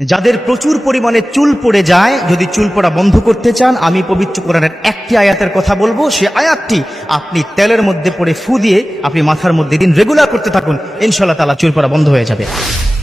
যাদের প্রচুর পরিমাণে চুল পড়ে যায়, যদি চুল পড়া বন্ধ করতে চান, আমি পবিত্র কোরআনের একটি আয়াতের কথা বলব। সে আয়াতটি আপনি তেলের মধ্যে পড়ে ফু দিয়ে আপনি মাথার মধ্যে দিন রেগুলার করতে থাকুন ইনশাল্লাহ তালা চুল পড়া বন্ধ হয়ে যাবে।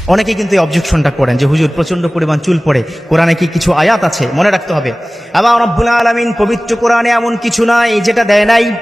অনেকে কিন্তু এই অবজেকশনটা করেন যে, হুজুর প্রচণ্ড পরিমাণ চুল পড়ে। কোরআনে কি কিছু আয়াত আছে? মনে রাখতে হবে। আবার রব্বুল আলামিন পবিত্র কোরআনে এমন কিছু নাই যেটা দেয় নাই।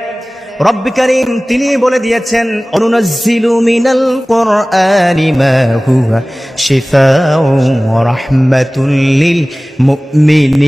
রব্বি করিম তিনি বলে দিয়েছেন, অনুনাজ্জিলু মিনাল কোরআনি মা হুয়া শিফাউ ওয়া রাহমাতুল লিল মুমিনিন।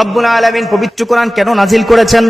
রব্বুল আলামিন পবিত্র কোরআন কেন নাজিল করেছেন?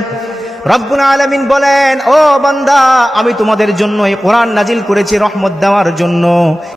রব্বুল আলামিন বলেন, ও বান্দা, আমি তোমাদের জন্য এই কোরআন নাজিল করেছি রহমত দেওয়ার জন্য।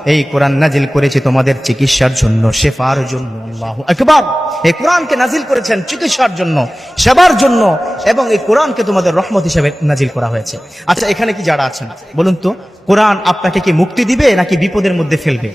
এই কোরআন নাজিল করেছি তোমাদের চিকিৎসার জন্য, শেফার জন্য। আল্লাহু আকবার। এই কোরআনকে নাজিল করেছেন চিকিৎসার জন্য, সেবার জন্য এবং এই কোরআনকে তোমাদের রহমত হিসেবে নাজিল করা হয়েছে। আচ্ছা এখানে কি যারা আছেন? বলুন তো, কোরআন আপনাকে কি মুক্তি দিবে নাকি বিপদের মধ্যে ফেলবে?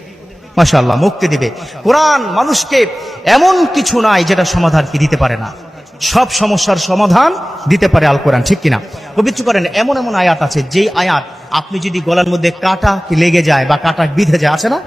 মাশাআল্লাহ, মুক্তি দিবে। কোরআন মানুষকে এমন কিছু নাই যেটা সমাধান কি দিতে পারে না। সব সমস্যার সমাধান দিতে পারে আল কোরআন, ঠিক কিনা? পবিত্র করেন এমন এমন আয়াত আছে, যেই আয়াত আপনি যদি গলার মধ্যে কাটা লেগে যায় বা কাটা বিঁধে যায়, আছে না?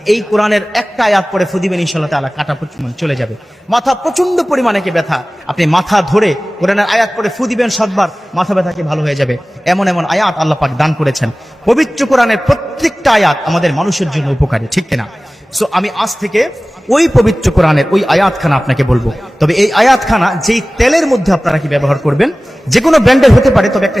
এই কোরআনের একটা আয়াত পরে ফুদিবেন ইনশাল্লাহ তাআলা, কাটা চলে যাবে। মাথা প্রচণ্ড পরিমাণে কি ব্যথা? আপনি মাথা ধরে কোরআনের আয়াত পরে ফুদিবেন সাতবার, মাথা ব্যথা কি ভালো হয়ে যাবে? এমন এমন আয়াত আল্লাহ পাক দান করেছেন। পবিত্র কোরআনের প্রত্যেকটা আয়াত আমাদের মানুষের জন্য উপকারী, ঠিক কিনা? সো আমি আজ থেকে ওই পবিত্র কোরআনের ওই আয়াতখানা আপনাকে বলব। তবে এই আয়াতখানা যেই তেলের মধ্যে আপনারা কি ব্যবহার করবেন, যে কোনো ব্র্যান্ডের হতে পারে, তবে একটা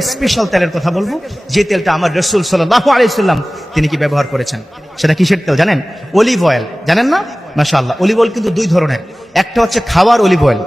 স্পেশাল তেলের কথা বলব, যে তেলটা আমার রসুল সাল্লাহ আলাইসাল্লাম তিনি কি ব্যবহার করেছেন। সেটা কিসের তেল জানেন? Olive oil. জানেন না? মাশাআল্লাহ, অলিভ অয়েল কিন্তু দুই ধরনের। একটা হচ্ছে খাওয়ার অলিভ অয়েল।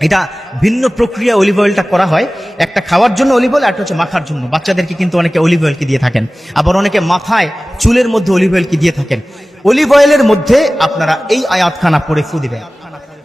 এটা ভিন্ন প্রক্রিয়া অলিভ অয়েলটা করা হয়। একটা খাওয়ার জন্য অলিভ অয়েল একটা হচ্ছে মাখার জন্য। বাচ্চাদেরকে কিন্তু অনেকে অলিভ অয়েল কি দিয়ে থাকেন। আবার অনেকে মাথায় চুলের মধ্যে অলিভ অয়েল কি দিয়ে থাকেন। অলিভ অয়েলের মধ্যে আপনারা এই আয়াতখানা পরে ফু দিবেন।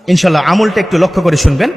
ইনশাল্লাহ আমলটা একটু লক্ষ্য করে শুনবেন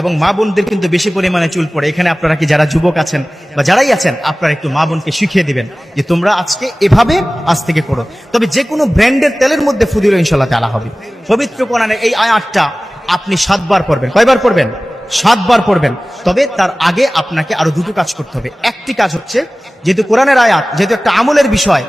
এবং মা বোনদের কিন্তু বেশি পরিমাণে চুল পড়ে। এখানে আপনারা কি যারা যুবক আছেন বা যারাই আছেন, আপনারা একটু মা বোনকে শিখিয়ে দিবেন যে তোমরা আজকে এভাবে আজ থেকে করো। তবে যে কোনো ব্র্যান্ডের তেলের মধ্যে ফুদিল ইনশাল্লাহ তালা হবে। পবিত্র কোরআনের এই আয়াতটা আপনি সাতবার পড়বেন। কয়বার পড়বেন? সাতবার পড়বেন। তবে তার আগে আপনাকে আরও দুটো কাজ করতে হবে। একটি কাজ হচ্ছে, যেহেতু কোরআনের আয়াত, যেহেতু একটা আমলের বিষয়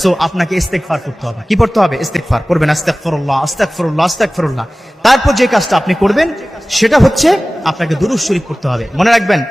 সো আপনাকে ইস্তেকফার করতে হবে। কি পড়তে হবে? ইস্তেকফার করবেন আস্তাগফিরুল্লাহ আস্তাগফিরুল্লাহ আস্তাগফিরুল্লাহ। তারপর যে কাজটা আপনি করবেন, সেটা হচ্ছে আপনাকে দুরুদ শরীফ করতে হবে। মনে রাখবেন,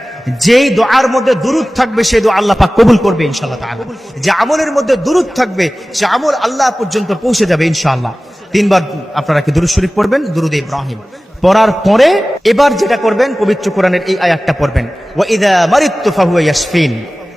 যেই দোয়ার মধ্যে দুরুদ থাকবে, সেই দোয়া আল্লাহ পাক কবুল করবে ইনশাআল্লাহ তাআলা। যে আমলের মধ্যে দুরুদ থাকবে, সে আমল আল্লাহ পর্যন্ত পৌঁছে যাবে ইনশাআল্লাহ। তিনবার আপনারা কি দুরুদ শরীফ পড়বেন? দুরুদ ইব্রাহিম। পড়ার পরে এবার যেটা করবেন, পবিত্র কোরআনের এই আয়াতটা পড়বেন। ওয়া ইদা মারিতু ফাহুয়া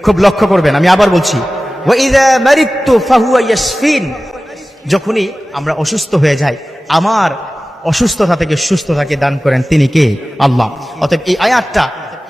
খুব লক্ষ্য করবেন, আমি আবার বলছি। যখনই আমরা অসুস্থ হয়ে যাই, আমার অসুস্থতা থেকে সুস্থতাকে দান করেন তিনি কে? আল্লাহ। অতএব এই আয়াতটা,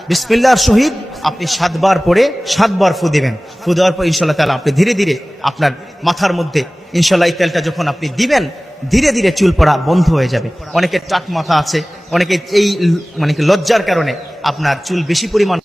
বিসমিল্লাহর সহিত আপনি সাতবার পরে সাতবার ফু দিবেন। ফু দেওয়ার পর ইনশাল্লাহ তাআলা আপনি ধীরে ধীরে আপনার মাথার মধ্যে ইনশাল্লাহ এই তেলটা যখন আপনি দিবেন, ধীরে ধীরে চুল পড়া বন্ধ হয়ে যাবে। অনেকের টাক মাথা আছে, অনেকে এই মানে লজ্জার কারণে আপনার চুল বেশি পরিমাণ